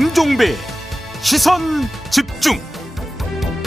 김종배 시선 집중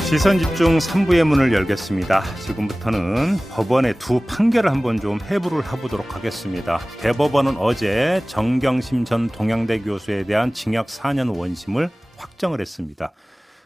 시선 집중 3부의 문을 열겠습니다. 지금부터는 법원의 두 판결을 한번 좀 해부를 해보도록 하겠습니다. 대법원은 어제 정경심 전 동양대 교수에 대한 징역 4년 원심을 확정을 했습니다.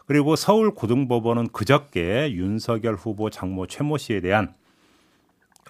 그리고 서울고등법원은 그저께 윤석열 후보 장모 최모 씨에 대한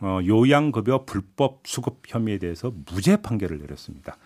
어, 요양급여 불법 수급 혐의에 대해서 무죄 판결을 내렸습니다.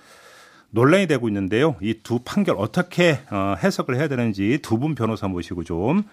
논란이 되고 있는데요. 이 두 판결 어떻게 어, 해석을 해야 되는지 두 분 변호사 모시고 좀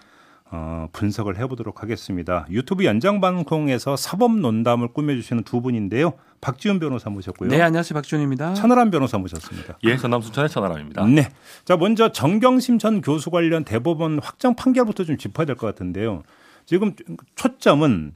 어, 분석을 해보도록 하겠습니다. 유튜브 연장 방송에서 사법 논담을 꾸며주시는 두 분인데요. 박지훈 변호사 모셨고요. 네, 안녕하세요. 박지훈입니다. 천하람 변호사 모셨습니다. 예, 전남 순천의 천하람입니다. 네. 자, 먼저 정경심 전 교수 관련 대법원 확정 판결부터 좀 짚어야 될 것 같은데요. 지금 초점은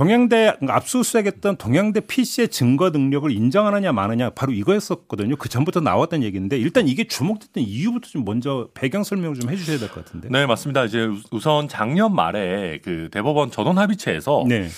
동양대 압수수색했던 동양대 PC의 증거 능력을 인정하느냐 마느냐 바로 이거였었거든요. 그 전부터 나왔던 얘기인데 일단 이게 주목됐던 이유부터 좀 먼저 배경 설명을 좀 해주셔야 될 것 같은데. 네 맞습니다. 이제 우선 작년 말에 그 대법원 전원 합의체에서 네.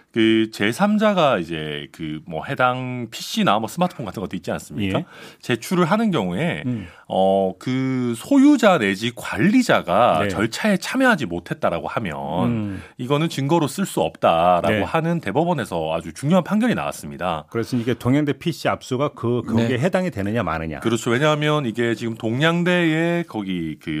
그 제3자가 이제 그 뭐 해당 PC나 뭐 스마트폰 같은 것도 있지 않습니까? 예. 제출을 하는 경우에 음. 어그 소유자 내지 관리자가 네. 절차에 참여하지 못했다라고 하면 음. 이거는 증거로 쓸 수 없다라고 네. 하는 대법원에서 아주 중요한 판결이 나왔습니다. 그래서 이게 동양대 PC 압수가 그 거기에 네. 해당이 되느냐 마느냐. 그렇죠. 왜냐하면 이게 지금 동양대의 거기 그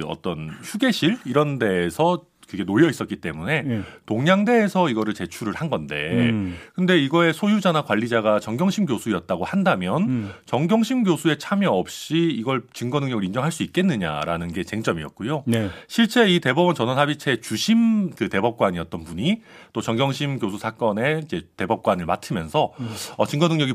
어떤 휴게실 이런 데에서 그게 놓여 있었기 때문에 예. 동양대에서 이거를 제출을 한 건데 음. 근데 이거의 소유자나 관리자가 정경심 교수였다고 한다면 음. 정경심 교수의 참여 없이 이걸 증거 능력을 인정할 수 있겠느냐라는 게 쟁점이었고요. 네. 실제 이 대법원 전원 합의체 주심 그 대법관이었던 분이 또 정경심 교수 사건의 이제 대법관을 맡으면서 음. 어, 증거 능력이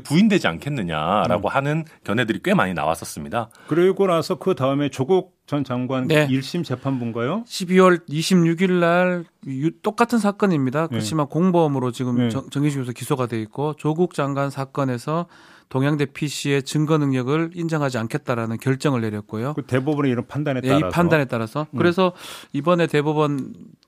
부인되지 않겠느냐라고 하는 견해들이 꽤 많이 나왔었습니다. 그리고 나서 그 다음에 조국 전 장관 네. 1심 재판부인가요? 12월 26일 날 유- 똑같은 사건입니다. 그렇지만 공범으로 지금 네. 정, 정기식 교수 기소가 돼 있고 조국 장관 사건에서 동양대 PC의 증거 능력을 인정하지 않겠다라는 결정을 내렸고요. 그 대법원의 이런 판단에 네, 따라서 이 판단에 따라서 음. 그래서 이번에 대법원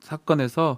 사건에서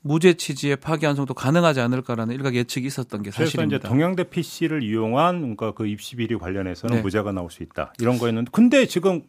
무죄 취지의 파기 환송도 가능하지 않을까라는 일각 예측이 있었던 게 그래서 이제 사실입니다. 동양대 PC를 이용한 그러니까 그 입시 비리 관련해서는 네. 무죄가 나올 수 있다 이런 거였는데 근데 지금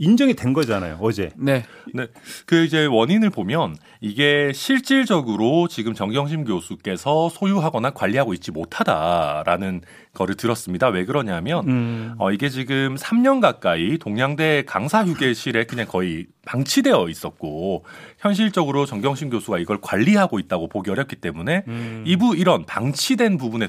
인정이 된 거잖아요 어제. 네, 네. 그 이제 원인을 보면 이게 실질적으로 지금 정경심 교수께서 소유하거나 관리하고 있지 못하다라는 거를 들었습니다. 왜 그러냐면 음. 어 이게 지금 3년 가까이 동양대 강사 휴게실에 그냥 거의 방치되어 있었고 현실적으로 정경심 교수가 이걸 관리하고 있다고 보기 어렵기 때문에 음. 이부 이런 방치된 부분에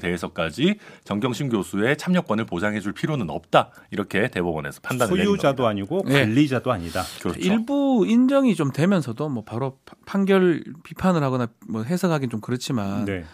대해서까지 정경심 교수의 참여권을 보장해 줄 필요는 없다. 이렇게 대법원에서 판단을 소유자도. 아니고 네. 관리자도 아니다. 그렇죠. 일부 인정이 좀 되면서도 뭐 바로 파- 판결 비판을 하거나 뭐 해석하기는 좀 그렇지만 네.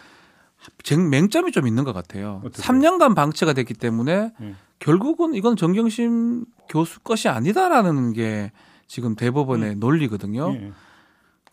쟁- 맹점이 좀 있는 것 같아요. 어떠세요? 3년간 방치가 됐기 때문에 음. 결국은 이건 정경심 교수 것이 아니다라는 게 지금 대법원의 논리거든요. 예.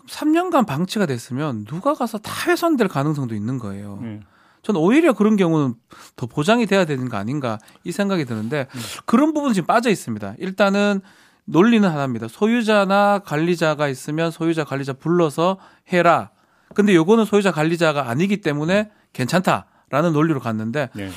3년간 방치가 됐으면 누가 가서 다 훼손될 가능성도 있는 거예요. 예. 전 오히려 그런 경우는 더 보장이 돼야 되는 거 아닌가 이 생각이 드는데 음. 그런 부분은 지금 빠져 있습니다. 일단은 논리는 하나입니다. 소유자나 관리자가 있으면 소유자 관리자 불러서 해라. 근데 요거는 소유자 관리자가 아니기 때문에 괜찮다라는 논리로 갔는데 네.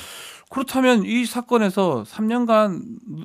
그렇다면 이 사건에서 3년간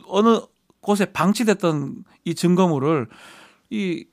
어느 곳에 방치됐던 이 증거물을 이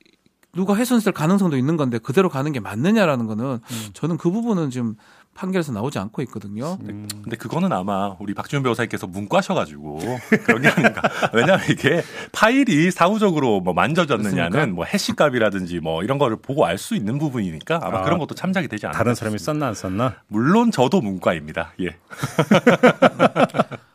누가 훼손될 가능성도 있는 건데 그대로 가는 게 맞느냐라는 거는 저는 그 부분은 지금 판결에서 나오지 않고 있거든요. 음. 근데 그거는 아마 우리 박지훈 변호사님께서 문과셔가지고 그런 게 아닌가. 왜냐하면 이게 파일이 사후적으로 뭐 만져졌느냐는 그렇습니까? 뭐 해시값이라든지 뭐 이런 거를 보고 알 수 있는 부분이니까 아마 아, 그런 것도 참작이 되지 않을까. 다른 사람이 썼나 안 썼나? 물론 저도 문과입니다. 예.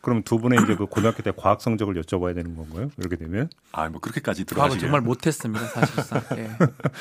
그럼 두 분의 이제 그 고등학교 때 과학 성적을 여쭤봐야 되는 건가요? 이렇게 되면 아, 뭐 그렇게까지 과학을 들어가시면 정말 못했습니다. 사실상 예.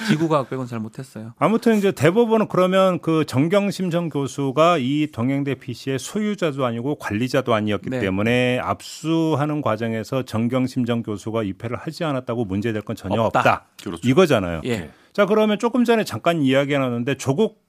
지구과학 빼고는 잘 못했어요. 아무튼 이제 대법원은 그러면 그 정경심 전 교수가 이 동양대 PC의 소유자도 아니고 관리자도 아니었기 네. 때문에 압수하는 과정에서 정경심 전 교수가 입회를 하지 않았다고 문제될 건 전혀 없다. 없다. 그렇죠. 이거잖아요. 예. 자 그러면 조금 전에 잠깐 이야기 나눴는데 조국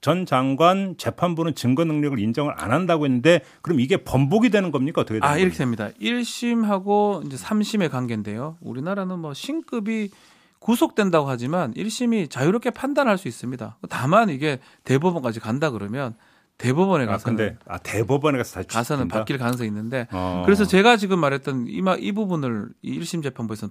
전 장관 재판부는 증거 능력을 인정을 안 한다고 했는데 그럼 이게 번복이 되는 겁니까 어떻게 되는 아, 이렇게 겁니까? 됩니다. 1심하고 이제 3심의 관계인데요. 우리나라는 뭐 신급이 구속된다고 하지만 1심이 자유롭게 판단할 수 있습니다. 다만 이게 대법원까지 간다 그러면 대법원에 아 가서는 근데 아 대법원에 가서 다시 가서는? 바뀔 가능성이 있는데 어. 그래서 제가 지금 말했던 이, 마- 이 부분을 이 1심 재판부에서는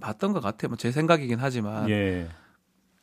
봤던 것 같아요. 뭐 제 생각이긴 하지만 예.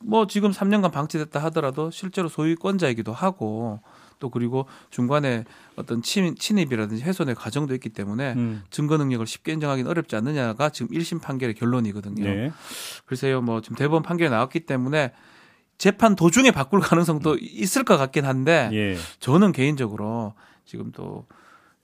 뭐 지금 3년간 방치됐다 하더라도 실제로 소유권자이기도 하고 또 그리고 중간에 어떤 침, 침입이라든지 훼손의 과정도 있기 때문에 음. 증거 능력을 쉽게 인정하기는 어렵지 않느냐가 지금 1심 판결의 결론이거든요. 예. 글쎄요, 뭐 지금 대법원 판결이 나왔기 때문에 재판 도중에 바꿀 가능성도 있을 것 같긴 한데 예. 저는 개인적으로 지금 또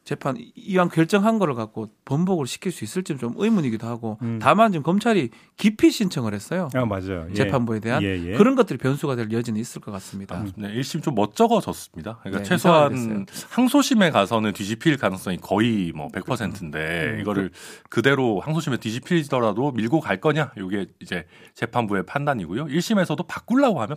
재판 이왕 결정한 거를 갖고 번복을 시킬 수 있을지 좀 의문이기도 하고 음. 다만 지금 검찰이 기피 신청을 했어요. 아 맞아요. 예. 재판부에 대한 예, 예. 그런 것들이 변수가 될 여지는 있을 것 같습니다. 네, 1심 좀 멋쩍어졌습니다. 그러니까 네, 최소한 항소심에 가서는 뒤집힐 가능성이 거의 뭐 100%인데 음. 이거를 그대로 항소심에 뒤집히더라도 밀고 갈 거냐? 이게 이제 재판부의 판단이고요. 1심에서도 바꾸려고 하면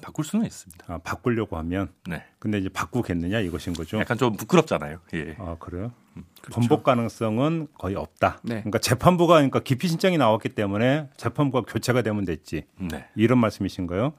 바꿀 수는 있습니다. 아, 바꾸려고 하면 네. 근데 이제 바꾸겠느냐 이것인 거죠. 약간 좀 부끄럽잖아요. 예. 아 그래요? 그렇죠. 번복 가능성은 거의 없다. 네. 그러니까 재판부가 그러니까 기피 신청이 나왔기 때문에 재판부가 교체가 되면 됐지. 네. 이런 말씀이신가요?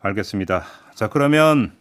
알겠습니다. 자 그러면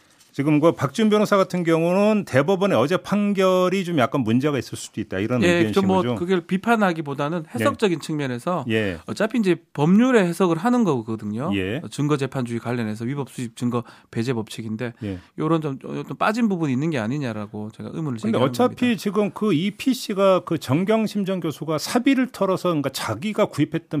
지금 그 박준 변호사 같은 경우는 대법원의 어제 판결이 좀 약간 문제가 있을 수도 있다 이런 예, 의견이신 좀뭐 거죠? 그걸 비판하기보다는 해석적인 측면에서 예. 어차피 이제 법률의 해석을 하는 거거든요. 예. 증거 재판주의 관련해서 위법 수집 증거 배제 법칙인데 예. 이런 좀, 좀 빠진 부분이 있는 게 아니냐라고 제가 의문을 근데 제기하는 어차피 겁니다. 지금 그 이 PC가 그 정경심 전 교수가 사비를 털어서 그러니까 자기가 구입했던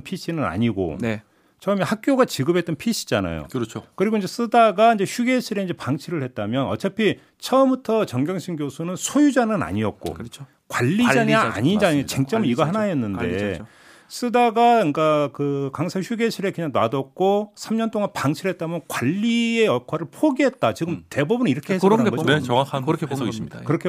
PC는 아니고 네. 처음에 학교가 지급했던 PC잖아요. 그렇죠. 그리고 이제 쓰다가 이제 휴게실에 이제 방치를 했다면 어차피 처음부터 정경심 교수는 소유자는 아니었고 그렇죠. 관리자냐 맞습니다. 쟁점은 이거. 하나였는데 관리자죠. 쓰다가 그러니까 그 강서 휴게실에 그냥 놔뒀고 3년 동안 방치를 했다면 관리의 역할을 포기했다. 지금 대법원은 이렇게 그런 해석을 게한 거죠. 보는 네, 정확한 그렇게 본 해석이십니다. 겁니다. 그렇게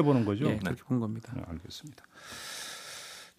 보는 거죠. 예, 그렇게 본 겁니다. 네, 알겠습니다.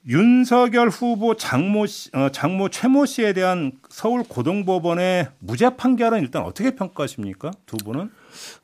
윤석열 후보 장모 씨, 어, 장모 최모 씨에 대한 서울 고등법원의 무죄 판결은 일단 어떻게 평가하십니까? 두 분은?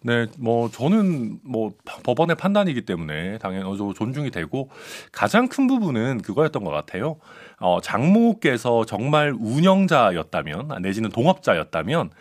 네, 뭐 저는 뭐 법원의 판단이기 때문에 당연히 어느 정도 존중이 되고 가장 큰 부분은 그거였던 것 같아요. 어, 장모께서 정말 운영자였다면 내지는 동업자였다면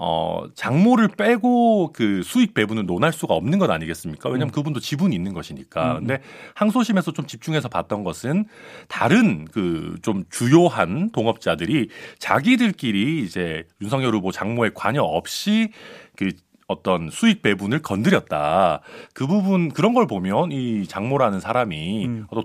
어, 장모를 빼고 그 수익 배분을 논할 수가 없는 것 아니겠습니까? 왜냐하면 그분도 지분이 있는 것이니까. 근데 항소심에서 좀 집중해서 봤던 것은 다른 그 좀 주요한 동업자들이 자기들끼리 이제 윤석열 후보 장모의 관여 없이 그 어떤 수익 배분을 건드렸다. 그 부분 그런 걸 보면 이 장모라는 사람이 음. 어떤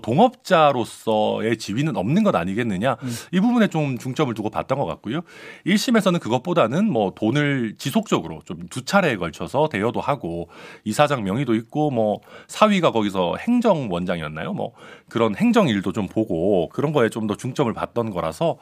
동업자로서의 지위는 없는 것 아니겠느냐. 이 부분에 좀 중점을 두고 봤던 것 같고요. 1심에서는 그것보다는 뭐 돈을 지속적으로 좀 두 차례에 걸쳐서 대여도 하고 이사장 명의도 있고 뭐 사위가 거기서 행정원장이었나요? 뭐 그런 행정 일도 좀 보고 그런 거에 좀 더 중점을 봤던 거라서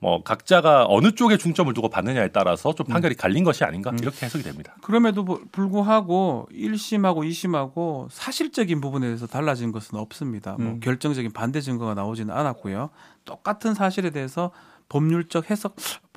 뭐 각자가 어느 쪽에 중점을 두고 봤느냐에 따라서 좀 판결이 갈린 것이 아닌가 이렇게 해석이 됩니다. 그 럼에도 부- 불구하고 1심하고 2심하고 사실적인 부분에 대해서 달라진 것은 없습니다. 뭐 음. 결정적인 반대 증거가 나오지는 않았고요. 똑같은 사실에 대해서 법률적 해석,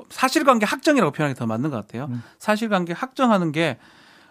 사실관계 확정이라고 표현하기 더 맞는 것 같아요. 음. 사실관계 확정하는 게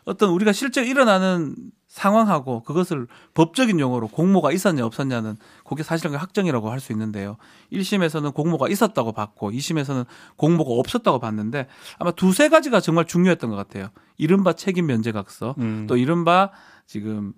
어떤 우리가 실제 일어나는 상황하고 그것을 법적인 용어로 공모가 있었냐 없었냐는 그게 사실관계 확정이라고 할 수 있는데요. 1심에서는 공모가 있었다고 봤고 2심에서는 공모가 없었다고 봤는데 아마 두세 가지가 정말 중요했던 것 같아요. 이른바 책임 면제각서 음. 또 이른바 지금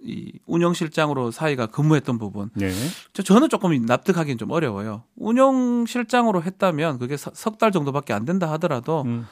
이 운영실장으로 사이가 근무했던 부분. 네. 저- 저는 조금 납득하기는 좀 어려워요. 운영실장으로 했다면 그게 석 달 정도밖에 안 된다 하더라도 음.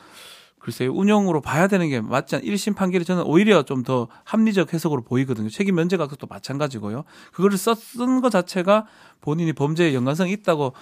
글쎄요, 운영으로 봐야 되는 게 맞지 않, 1심 판결이 저는 오히려 좀 더 합리적 해석으로 보이거든요. 책임 면제각서도 마찬가지고요. 그거를 썼은 것 자체가 본인이 범죄에 연관성이 있다고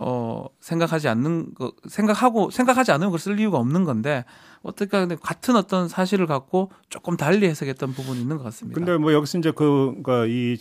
어, 생각하지 않는 거, 생각하고, 생각하지 않으면 그걸 쓸 이유가 없는 건데, 어떻게 근데 같은 어떤 사실을 갖고 조금 달리 해석했던 부분이 있는 것 같습니다. 근데 뭐 여기서 이제 그, 그러니까 이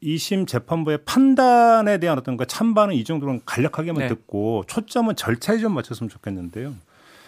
이심 재판부의 판단에 대한 어떤 그 찬반은 이 정도는 간략하게만 네. 듣고 초점은 절차에 좀 맞췄으면 좋겠는데요.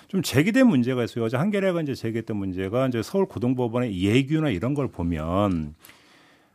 좀 제기된 문제가 있어요. 어제 한겨레가 이제 제기했던 문제가 이제 서울 고등법원의 예규나 이런 걸 보면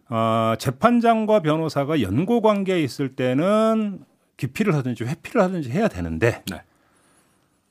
아, 재판장과 변호사가 연고 관계에 있을 때는 기피를 하든지 회피를 하든지 해야 되는데 네.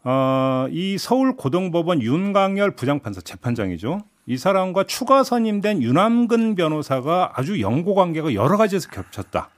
어, 이 서울 고등법원 윤강열 부장판사 재판장이죠. 이 사람과 추가 선임된 윤함근 변호사가 아주 연고 관계가 여러 가지에서 겹쳤다.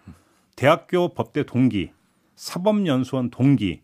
대학교 법대 동기, 사법연수원 동기,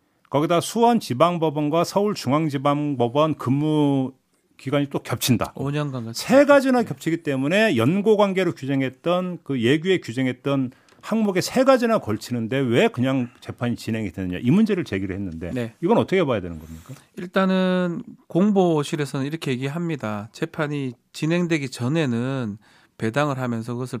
거기다 수원 지방법원과 서울 중앙지방법원 근무 기간이 또 겹친다. 5년간 세 가지나 겹치기 때문에 연고 관계로 규정했던 그 예규에 규정했던 항목에 세 가지나 걸치는데 왜 그냥 재판이 진행이 되느냐 이 문제를 제기를 했는데 네. 이건 어떻게 봐야 되는 겁니까? 일단은 공보실에서는 이렇게 얘기합니다. 재판이 진행되기 전에는 배당을 하면서 그것을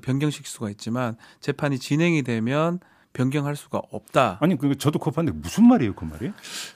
변경시킬 수가 있지만 재판이 진행이 되면 변경할 수가 없다. 아니 그 저도 그거 봤는데 무슨 말이에요 그 말이?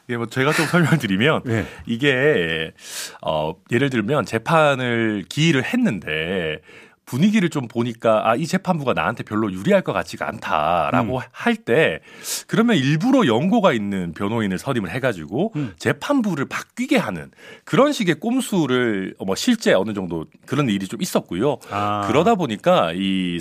예, 뭐 제가 좀 설명드리면 네. 이게 어 예를 들면 재판을 기일을 했는데 분위기를 좀 보니까 아 이 재판부가 나한테 별로 유리할 것 같지가 않다라고 할때 그러면 일부러 연고가 있는 변호인을 선임을 해가지고 음. 재판부를 바뀌게 하는 그런 식의 꼼수를 뭐 실제 어느 정도 그런 일이 좀 있었고요. 아. 그러다 보니까 이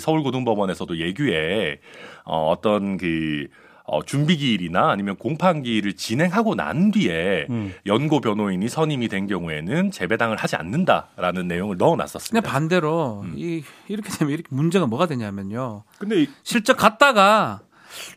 서울고등법원에서도 예규에 어, 어떤 그 어, 준비기일이나 아니면 공판기일을 진행하고 난 뒤에 음. 연고 변호인이 선임이 된 경우에는 재배당을 하지 않는다라는 내용을 넣어놨었습니다. 반대로 음. 이 이렇게 되면 이렇게 문제가 뭐가 되냐면요. 근데 이- 실적 갔다가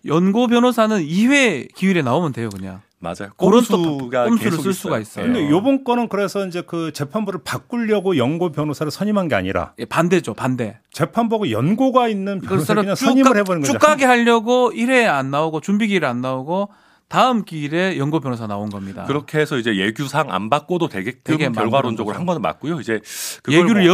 연고 변호사는 2회 기일에 나오면 돼요, 그냥. 맞아요. 그런 또 꼼수가 꼼수를 쓸 수가 있어요. 근데 예. 요번 건은 그래서 이제 그 재판부를 바꾸려고 연고 변호사를 선임한 게 아니라 예, 반대죠, 반대. 재판부가 연고가 있는 변호사를 그냥 쭉, 선임을 가, 해버린 거죠. 쭉 가게 하려고 1회 안 나오고 준비 기일에 안 나오고 다음 기일에 연고 변호사 나온 겁니다. 그렇게 해서 이제 예규상 안 바꿔도 되게끔 되게 결과론적으로. 한 거는 맞고요. 이제 그걸 예규를 뭐,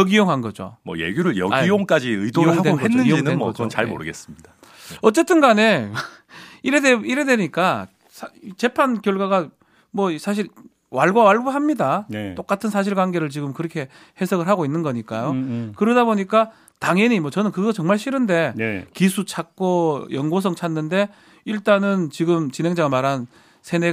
역이용한 거죠. 뭐 예규를 역이용까지 의도를 이용된 하고 거죠. 했는지는 뭐 그건 거죠. 잘 예. 모르겠습니다. 어쨌든 간에 이래 되 이래 되니까 사- 재판 결과가 뭐 사실 왈가왈부합니다. 네. 똑같은 사실관계를 지금 그렇게 해석을 하고 있는 거니까요. 음, 음. 그러다 보니까 당연히 뭐 저는 그거 정말 싫은데 네. 기수 찾고 연고성 찾는데 일단은 지금 진행자가 말한 세네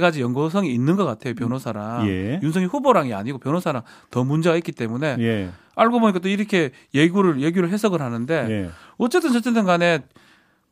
가지 연고성이 있는 것 같아요 변호사랑 예. 윤석열 후보랑이 아니고 변호사랑 더 문제가 있기 때문에 예. 알고 보니까 또 이렇게 예규를 예규를 해석을 하는데 예. 어쨌든 어쨌든 간에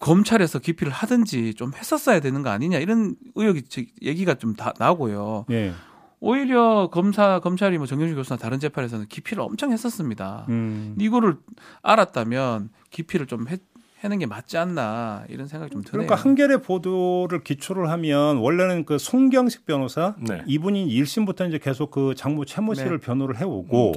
검찰에서 기피를 하든지 좀 했었어야 되는 거 아니냐 이런 의혹이 지- 얘기가 좀 다 나오고요. 예. 오히려 검사 검찰이 뭐 정경심 교수나 다른 재판에서는 기피를 엄청 했었습니다. 음. 이거를 알았다면 기피를 좀 해, 하는 게 맞지 않나 이런 생각이 좀 드네요. 그러니까 한겨레 보도를 기초를 하면 원래는 그 송경식 변호사 네. 이분이 1심부터 이제 계속 그 장모 최모 씨를 네. 변호를 해오고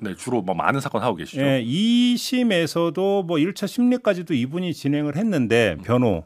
네, 주로 뭐 많은 사건 하고 계시죠. 예, 2심에서도 뭐 1차 심리까지도 이분이 진행을 했는데 변호를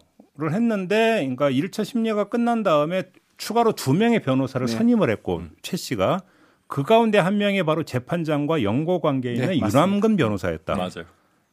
했는데 그러니까 1차 심리가 끝난 다음에 추가로 두 명의 변호사를 네. 선임을 했고 최 씨가 그 가운데 한 명이 바로 재판장과 연고 관계에 있는 네. 유남근 변호사였다. 맞아요.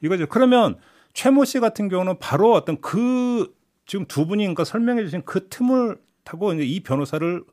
이거죠. 그러면 최모 씨 같은 경우는 바로 어떤 그 지금 두 분이 그러니까 설명해 주신 그 틈을 타고 이제 이 변호사를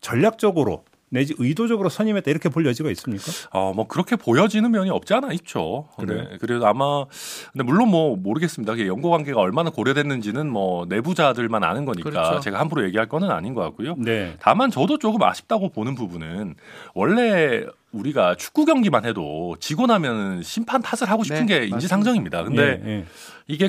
전략적으로 내지 의도적으로 선임했다 이렇게 볼 여지가 있습니까? 어, 뭐 그렇게 보여지는 면이 없지 않아 있죠. 그래요? 네, 그래서 아마 근데 물론 뭐 모르겠습니다. 그게 연고 관계가 얼마나 고려됐는지는 뭐 내부자들만 아는 거니까 그렇죠. 제가 함부로 얘기할 거는 아닌 것 같고요. 네. 다만 저도 조금 아쉽다고 보는 부분은 원래 우리가 축구 경기만 해도 지고 나면 심판 탓을 하고 싶은 네, 게. 인지상정입니다. 근데 예, 예. 이게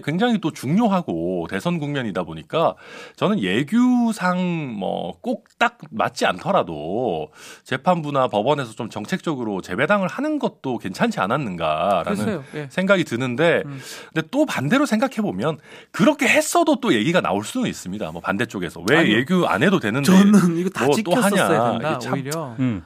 굉장히 또 중요하고 대선 국면이다 보니까 저는 예규상 뭐 꼭 딱 맞지 않더라도 재판부나 법원에서 좀 정책적으로 재배당을 하는 것도 괜찮지 않았는가라는. 예. 생각이 드는데 음. 근데 또 반대로 생각해 보면 그렇게 했어도 또 얘기가 나올 수는 있습니다. 뭐 반대쪽에서 왜 아니요. 예규 안 해도 되는데 저는 이거 다 하냐. 지켰었어야 된다. 오히려 음.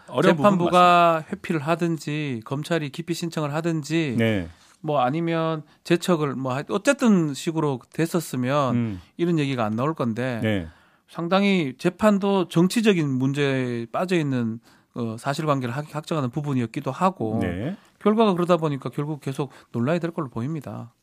재판부가 회피를 하든지 검찰이 기피 신청을 하든지 네. 뭐 아니면 재척을 뭐 하- 어쨌든 식으로 됐었으면 음. 이런 얘기가 안 나올 건데 네. 상당히 재판도 정치적인 문제에 빠져 있는 어, 사실관계를 확- 확정하는 부분이었기도 하고 네. 결과가 그러다 보니까 결국 계속 논란이 될 걸로 보입니다.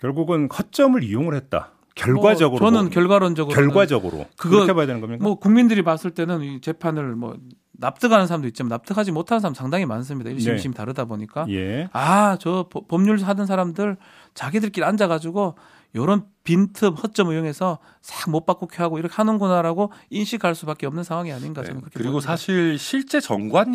결국은 허점을 이용을 했다. 결과적으로 뭐 저는 보- 결과론적으로 결과적으로 그거 그렇게 봐야 되는 겁니까? 뭐 국민들이 봤을 때는 이 재판을 뭐 납득하는 사람도 있지만 납득하지 못하는 사람 상당히 많습니다. 1심, 네. 2심 다르다 보니까 예. 아, 저 법- 법률 하던 사람들 자기들끼리 앉아가지고 요런 빈틈 허점을 이용해서 싹못 바꾸게 하고 이렇게 하는구나라고 인식할 수밖에 없는 상황이 아닌가 저는 네. 그렇게 그리고 보입니다. 사실 실제 정관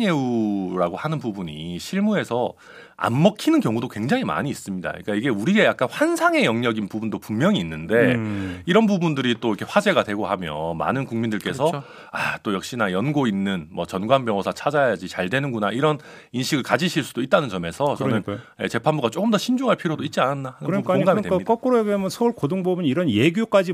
예우라고 하는 부분이 실무에서 안 먹히는 경우도 굉장히 많이 있습니다. 그러니까 이게 우리의 약간 환상의 영역인 부분도 분명히 있는데 음. 이런 부분들이 또 이렇게 화제가 되고 하면 많은 국민들께서 그렇죠. 아또 역시나 연고 있는 뭐 전관 변호사 찾아야지 잘 되는구나 이런 인식을 가지실 수도 있다는 점에서 저는 그러니까요. 예, 재판부가 조금 더 신중할 필요도 있지 않았나 하는 그러니까, 공감이 그러니까 됩니다. 거꾸로 얘기하면 서울 고등 법원이 이런 예규까지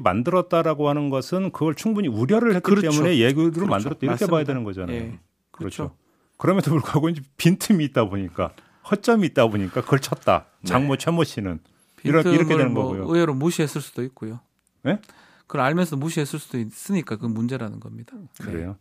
만들었다라고 하는 것은 그걸 충분히 우려를 했기 그렇죠. 때문에 예규를 그렇죠. 만들었다 이렇게 맞습니다. 봐야 되는 거잖아요. 예, 그렇죠. 그럼에도 불구하고 이제 빈틈이 있다 보니까 허점이 있다 보니까 그걸 쳤다. 장모 최모 씨는 이렇게 이렇게 되는 뭐 거고요. 의외로 무시했을 수도 있고요. 네? 그걸 알면서 무시했을 수도 있으니까 그건 문제라는 겁니다. 네. 그래요.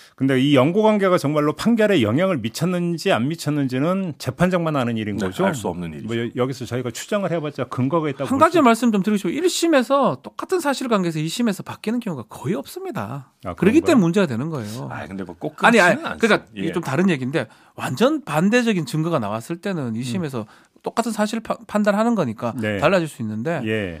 근데 이 연고 관계가 정말로 판결에 영향을 미쳤는지 안 미쳤는지는 재판장만 아는 일인 네, 거죠. 알수 없는 일이죠. 뭐 여- 여기서 저희가 추정을 해봤자 근거가 있다고 한볼 가지 수- 말씀 좀 드리고 싶어요. 1심에서 똑같은 사실관계에서 2심에서 바뀌는 경우가 거의 없습니다. 아, 그렇기 그런가요? 때문에 문제가 되는 거예요. 아 근데 뭐꼭 아니, 아니, 그러니까 예. 이게 좀 다른 얘기인데 완전 반대적인 증거가 나왔을 때는 2심에서 똑같은 사실 파- 판단하는 거니까 음. 네. 달라질 수 있는데 예.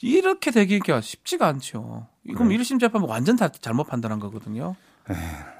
이렇게 되기가 쉽지가 않죠. 이건 네. 1심 재판부 완전 다 잘못 판단한 거거든요.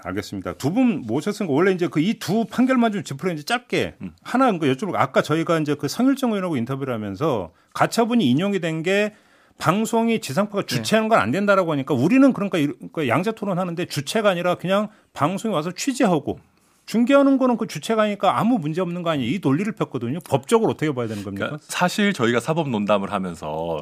알겠습니다. 두 분 모셨으니까 원래 이제 그 이 두 판결만 좀 짚으려 이제 짧게 음. 하나 그 여쭤보고 아까 저희가 이제 그 성일정 의원하고 인터뷰를 하면서 가처분이 인용이 된 게 방송이 지상파가 주최하는 건 안 된다라고 하니까 우리는 그러니까 이- 그 양자 토론하는데 주체가 아니라 그냥 방송에 와서 취재하고 중계하는 거는 그 주체가 아니까 아무 문제 없는 거 아니에요. 이 논리를 폈거든요. 법적으로 어떻게 봐야 되는 겁니까? 그러니까 사실 저희가 사법 논담을 하면서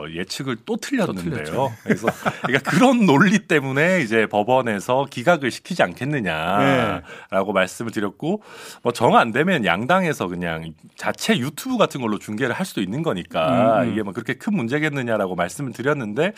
예측을 또 틀렸는데요. 틀렸죠. 그래서 그러니까 그런 논리 때문에 이제 법원에서 기각을 시키지 않겠느냐라고 말씀을 드렸고 뭐 정 안 되면 양당에서 그냥 자체 유튜브 같은 걸로 중계를 할 수도 있는 거니까 음, 음. 이게 뭐 그렇게 큰 문제겠느냐라고 말씀을 드렸는데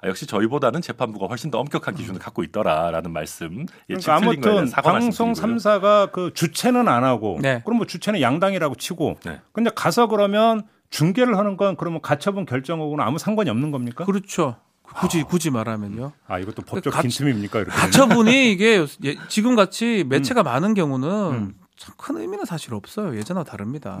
아, 역시 저희보다는 재판부가 훨씬 더 엄격한 기준을 갖고 있더라라는 말씀 예측 그러니까 틀린 거에 사과 방송 말씀드리고요. 3사가 그 주체는 안 하고 네. 그럼 뭐 주체는 양당이라고 치고 네. 근데 가서 그러면 중계를 하는 건 그러면 가처분 결정하고는 아무 상관이 없는 겁니까? 그렇죠. 굳이 굳이 말하면요. 아 이것도 법적 가처- 빈틈입니까 이렇게? 가처분이 이게 예- 지금 같이 매체가 많은 경우는 음. 참큰 의미는 사실 없어요. 예전하고 다릅니다.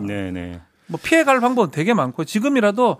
네네. 뭐 피해갈 방법은 되게 많고 지금이라도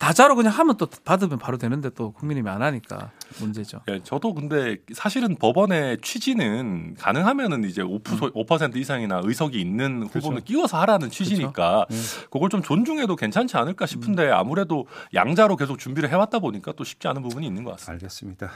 다자로 그냥 하면 또 받으면 바로 되는데 또 국민이 안 하니까 문제죠. 예, 저도 근데 사실은 법원의 취지는 가능하면은 이제 5%, 5% 이상이나 의석이 있는 후보는 끼워서 하라는 취지니까 음. 그걸 좀 존중해도 괜찮지 않을까 싶은데 아무래도 양자로 계속 준비를 해왔다 보니까 또 쉽지 않은 부분이 있는 것 같습니다. 알겠습니다.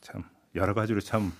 참 여러 가지로 참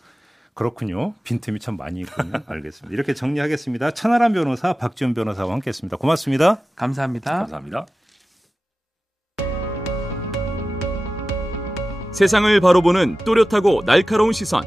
그렇군요. 빈틈이 참 많이 있군요. 알겠습니다. 이렇게 정리하겠습니다. 천하람 변호사, 박지원 변호사와 함께했습니다. 고맙습니다. 감사합니다. 감사합니다. 세상을 바로 보는 또렷하고 날카로운 시선.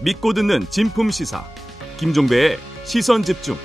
믿고 듣는 진품 시사. 김종배의 시선 집중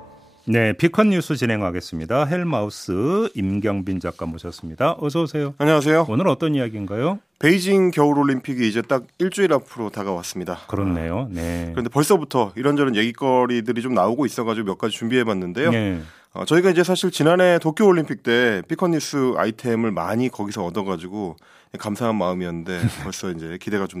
네, 비컨 뉴스 진행하겠습니다. 헬마우스 임경빈 작가 모셨습니다. 어서 오세요. 안녕하세요. 오늘 어떤 이야기인가요? 베이징 겨울 올림픽이 이제 딱 일주일 앞으로 다가왔습니다. 그렇네요. 네. 그런데 벌써부터 이런저런 얘기거리들이 좀 나오고 있어가지고 몇 가지 준비해봤는데요. 네. 어, 저희가 이제 사실 지난해 도쿄 올림픽 때 피컨 뉴스 아이템을 많이 거기서 얻어가지고 감사한 마음이었는데 벌써 이제 기대가 좀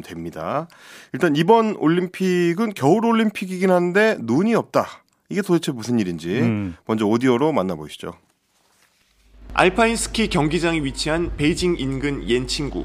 됩니다. 일단 이번 올림픽은 겨울 올림픽이긴 한데 눈이 없다. 이게 도대체 무슨 일인지 음. 먼저 오디오로 만나보시죠. 알파인 스키 경기장이 위치한 베이징 인근 옌칭구.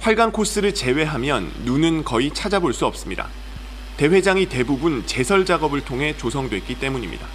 활강 코스를 제외하면 눈은 거의 찾아볼 수 없습니다. 대회장이 대부분 제설 작업을 통해 조성됐기 때문입니다.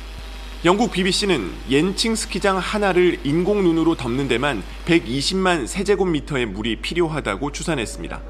영국 BBC는 옌칭 스키장 하나를 인공 눈으로 덮는 데만 120만 세제곱미터의 물이 필요하다고 추산했습니다.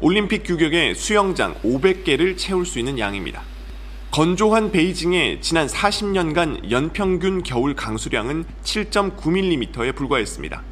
올림픽 규격의 수영장 500개를 채울 수 있는 양입니다. 건조한 베이징의 지난 40년간 연평균 겨울 강수량은 7.9mm에 불과했습니다.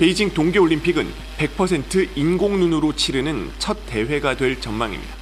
베이징 동계올림픽은 100% 인공눈으로 치르는 첫 대회가 될 전망입니다.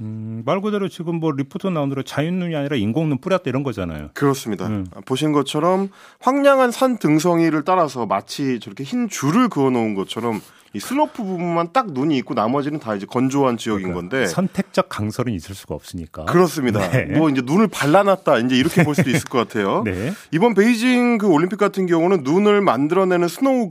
음, 말 그대로 지금 뭐 리포트 나온 대로 자연눈이 아니라 인공눈 뿌렸다 이런 거잖아요. 그렇습니다. 음. 보신 것처럼 황량한 산 등성이를 따라서 마치 저렇게 흰 줄을 그어 놓은 것처럼 이 슬로프 부분만 딱 눈이 있고 나머지는 다 이제 건조한 지역인 건데 그러니까 선택적 강설은 있을 수가 없으니까. 그렇습니다. 네. 뭐 이제 눈을 발라놨다 이제 이렇게 볼 수도 있을 것 같아요. 네. 이번 베이징 그 올림픽 같은 경우는 눈을 만들어내는 snow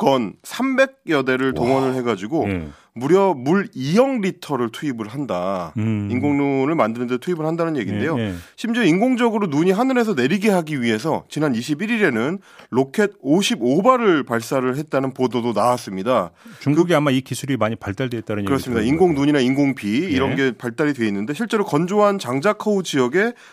gun 300여 대를 동원을 해가지고 예. 무려 물 2억 리터를 투입을 한다. 음. 인공눈 을 만드는 데 투입을 한다는 얘기인데요. 예, 예. 심지어 인공적으로 눈이 하늘에서 내리게 하기 위해서 지난 21일에는 로켓 55발을 발사를 했다는 보도도 나왔습니다. 중국이 아마 이 기술이 많이 발달돼 있다는 얘기 그렇습니다. 인공 눈이나 인공 비 이런 게 발달이 돼 있는데 실제로 건조한 장자커우 지역에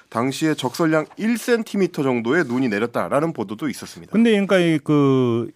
당시에 적설량 1cm 정도의 눈이 내렸다라는 보도도 있었습니다. 근데 그러니까 이그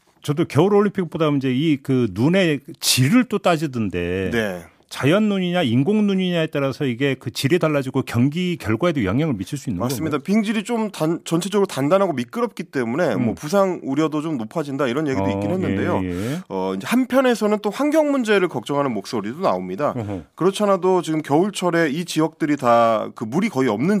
저도 겨울 올림픽보다 이제 이 그 눈의 질을 또 따지던데 네. 자연 눈이냐 인공 눈이냐에 따라서 이게 그 질이 달라지고 경기 결과에도 영향을 미칠 수 있는 맞습니다. 건가요? 빙질이 좀 단, 전체적으로 단단하고 미끄럽기 때문에 음. 뭐 부상 우려도 좀 높아진다 이런 얘기도 있긴 어, 했는데요. 예, 예. 어, 이제 한편에서는 또 환경 문제를 걱정하는 목소리도 나옵니다. 어허. 그렇잖아도 지금 겨울철에 이 지역들이 다 그 물이 거의 없는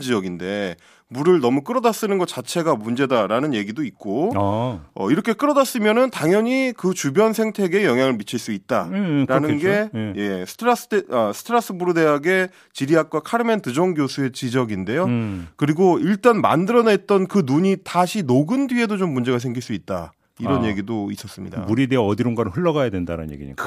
지역인데 물을 너무 끌어다 쓰는 것 자체가 문제다라는 얘기도 있고 어. 어, 이렇게 끌어다 쓰면은 당연히 그 주변 생태계에 영향을 미칠 수 있다. 음, 라는 게 그렇겠죠. 예. 예, 스트라스 데, 아, 스트라스부르 대학의 지리학과 카르멘 드종 교수의 지적인데요. 음. 그리고 일단 만들어냈던 그 눈이 다시 녹은 뒤에도 좀 문제가 생길 수 있다. 이런 아. 얘기도 있었습니다. 물이 되어 어디론가로 흘러가야 된다는 얘기니까.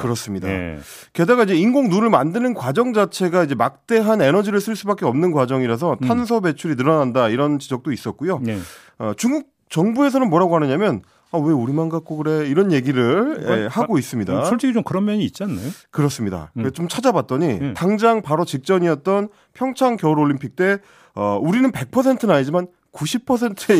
그렇습니다. 예. 게다가 이제 인공 눈을 만드는 과정 자체가 이제 막대한 에너지를 쓸 수밖에 없는 과정이라서 음. 탄소 배출이 늘어난다 이런 지적도 있었고요. 예. 어, 중국 정부에서는 뭐라고 하느냐면 아, 왜 우리만 갖고 그래 이런 얘기를 예, 아, 하고 있습니다. 음, 솔직히 좀 그런 면이 있지 않나요? 그렇습니다. 음. 좀 찾아봤더니 음. 당장 바로 직전이었던 평창 겨울 올림픽 때 어, 우리는 100%는 아니지만 90%의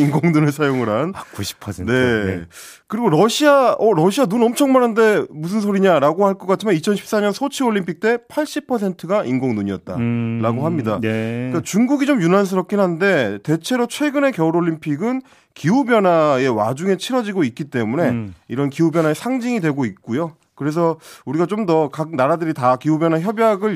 인공눈을 사용을 한 아, 90%. 네. 그리고 러시아, 어, 러시아 눈 엄청 많은데 무슨 소리냐라고 할 것 같지만 2014년 소치 올림픽 때 80%가 인공 눈이었다. 음, 라고 합니다. 네. 그러니까 중국이 좀 유난스럽긴 한데 대체로 최근의 겨울 올림픽은 기후 변화의 와중에 치러지고 있기 때문에 음. 이런 기후 변화의 상징이 되고 있고요. 그래서 우리가 좀 더 각 나라들이 다 기후 변화 협약을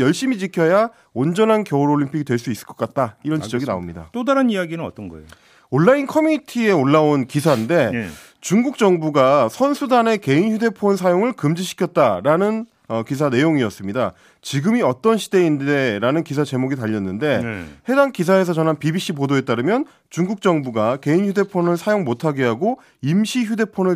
열심히 지켜야 온전한 겨울 올림픽이 될 수 있을 것 같다. 이런 지적이 알겠습니다. 나옵니다. 또 다른 이야기는 어떤 거예요? 온라인 커뮤니티에 올라온 기사인데 예. 중국 정부가 선수단의 개인 휴대폰 사용을 금지시켰다라는 어, 기사 내용이었습니다. 지금이 어떤 시대인데라는 기사 제목이 달렸는데 네. 해당 기사에서 전한 BBC 보도에 따르면 중국 정부가 개인 휴대폰을 사용 못하게 하고 임시 휴대폰을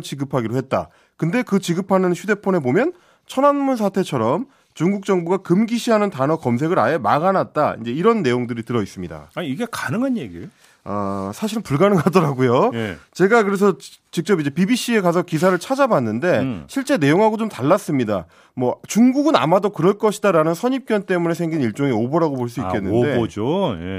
지급하기로 했다. 근데 그 지급하는 휴대폰에 보면 천안문 사태처럼 중국 정부가 금기시하는 단어 검색을 아예 막아놨다. 이제 이런 내용들이 들어 있습니다. 아니 이게 가능한 얘기예요? 아, 사실은 불가능하더라고요. 예. 제가 그래서 지- 직접 이제 BBC에 가서 기사를 찾아봤는데 음. 실제 내용하고 좀 달랐습니다. 뭐 중국은 아마도 그럴 것이다라는 선입견 때문에 생긴 일종의 오보라고 볼 수 있겠는데 아, 오보죠. 예.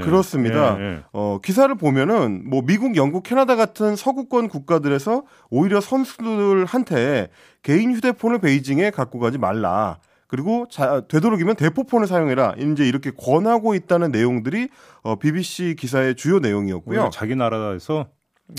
그렇습니다. 예, 예. 어, 기사를 보면은 뭐 미국, 영국, 캐나다 같은 서구권 국가들에서 오히려 선수들한테 개인 휴대폰을 베이징에 갖고 가지 말라. 그리고 자, 되도록이면 대포폰을 사용해라. 이제 이렇게 권하고 있다는 내용들이 어, BBC 기사의 주요 내용이었고요. 오히려 자기 나라에서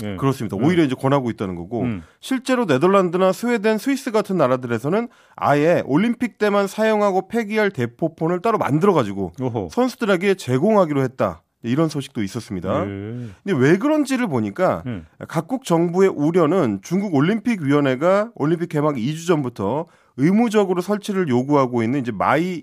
예. 그렇습니다. 음. 오히려 이제 권하고 있다는 거고 음. 실제로 네덜란드나 스웨덴, 스위스 같은 나라들에서는 아예 올림픽 때만 사용하고 폐기할 대포폰을 따로 만들어 가지고. 선수들에게 제공하기로 했다. 이런 소식도 있었습니다. 예. 근데 왜 그런지를 보니까 음. 각국 정부의 우려는 중국 올림픽 위원회가 올림픽 개막 2주 전부터 의무적으로 설치를 요구하고 있는 이제 마이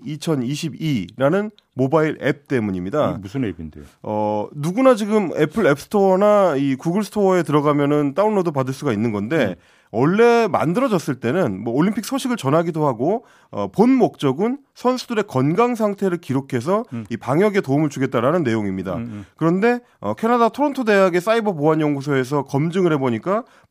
2022라는 모바일 앱 때문입니다. 무슨 앱인데요? 어, 누구나 지금 애플 앱스토어나 이 구글 스토어에 들어가면은 다운로드 받을 수가 있는 건데 원래 만들어졌을 때는 뭐 올림픽 소식을 전하기도 하고 어, 본 목적은 선수들의 건강 상태를 기록해서 이 방역에 도움을 주겠다라는 내용입니다. 음, 음. 그런데 어, 캐나다 토론토 대학의 사이버 보안 연구소에서 검증을 해보니까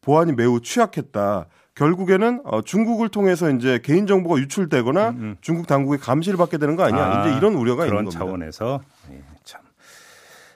보안이 매우 취약했다. 결국에는 어, 중국을 통해서 이제 개인 정보가 유출되거나 음, 음. 중국 당국의 감시를 받게 되는 거 아니야? 아, 이제 이런 우려가 있는 겁니다. 차원에서 예, 참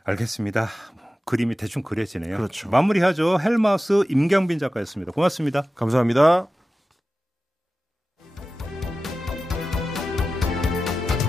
알겠습니다. 뭐, 그림이 대충 그려지네요. 그렇죠. 마무리하죠. 헬마우스 임경빈 작가였습니다. 고맙습니다. 감사합니다.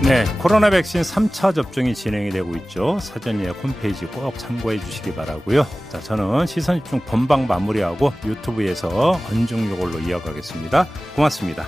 네, 코로나 백신 3차 접종이 진행이 되고 있죠. 사전 예약 홈페이지 꼭 참고해 주시기 바라고요. 자, 저는 시선 집중 본방 마무리하고 유튜브에서 언중 요걸로 이어가겠습니다. 고맙습니다.